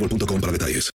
boostmobile.com para detalles.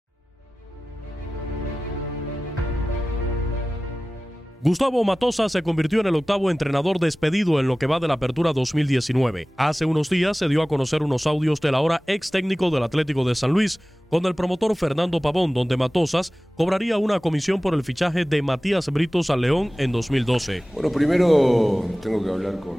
Gustavo Matosa se convirtió en el octavo entrenador despedido en lo que va de la apertura 2019. Hace unos días se dio a conocer unos audios del ahora ex técnico del Atlético de San Luis con el promotor Fernando Pavón, donde Matosas cobraría una comisión por el fichaje de Matías Britos al León en 2012. Bueno, primero tengo que hablar con,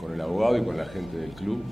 con el abogado y con la gente del club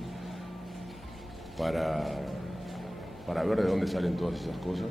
para para ver de dónde salen todas esas cosas.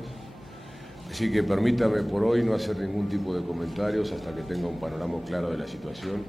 Así que permítame por hoy no hacer ningún tipo de comentarios hasta que tenga un panorama claro de la situación.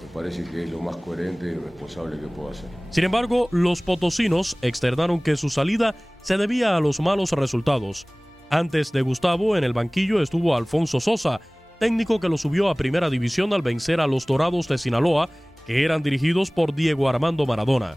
Me parece que es lo más coherente y responsable que puedo hacer. Sin embargo, los potosinos externaron que su salida se debía a los malos resultados. Antes de Gustavo, en el banquillo estuvo Alfonso Sosa, técnico que lo subió a primera división al vencer a los Dorados de Sinaloa, que eran dirigidos por Diego Armando Maradona.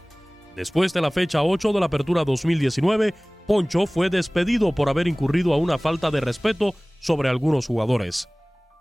Después de la fecha 8 de la apertura 2019, Poncho fue despedido por haber incurrido a una falta de respeto sobre algunos jugadores.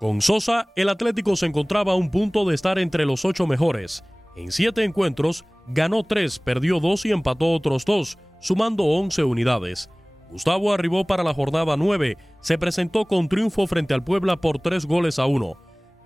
Con Sosa, el Atlético se encontraba a un punto de estar entre los ocho mejores. En siete encuentros, ganó tres, perdió dos y empató otros dos, sumando 11 unidades. Gustavo arribó para la jornada 9, se presentó con triunfo frente al Puebla por tres goles a uno.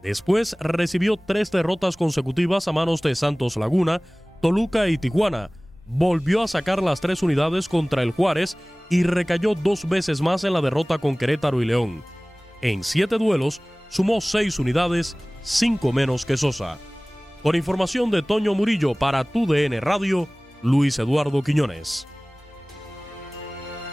Después recibió tres derrotas consecutivas a manos de Santos Laguna, Toluca y Tijuana. Volvió a sacar las tres unidades contra el Juárez y recayó dos veces más en la derrota con Querétaro y León. En siete duelos sumó seis unidades, cinco menos que Sosa. Por información de Toño Murillo para TUDN Radio, Luis Eduardo Quiñones.